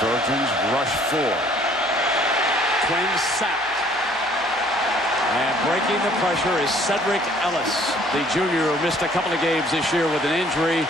Trojans rush four. Quinn sacked. And breaking the pressure is Sedrick Ellis, the junior who missed a couple of games this year with an injury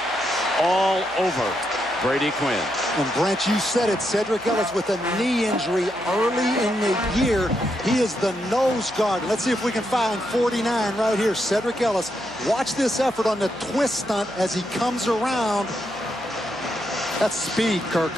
all over Brady Quinn. And Brent, you said it, Sedrick Ellis with a knee injury early in the year. He is the nose guard. Let's see if we can find 49 right here. Sedrick Ellis. Watch this effort on the twist stunt as he comes around. That's speed, Kirk.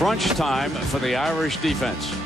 Crunch time for the Irish defense.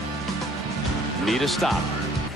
Need a stop.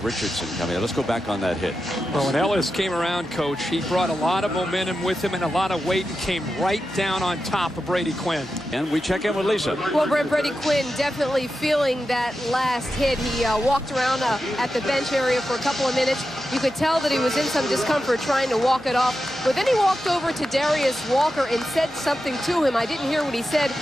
Richardson coming. Let's go back on that hit. Well, when Ellis came around, Coach, he brought a lot of momentum with him and a lot of weight and came right down on top of Brady Quinn. And we check in with Lisa. Well, Brady Quinn definitely feeling that last hit. He uh, walked around uh, at the bench area for a couple of minutes. You could tell that he was in some discomfort trying to walk it off. But then he walked over to Darius Walker and said something to him. I didn't hear what he said,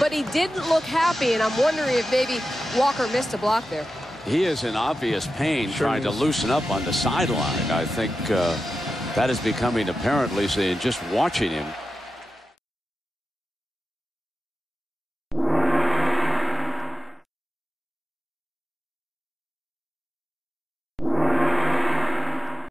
but he didn't look happy, and I'm wondering if maybe Walker missed a block there. He is in obvious pain sure trying to loosen up on the sideline. I think uh, that is becoming apparent, Lisa, in just watching him.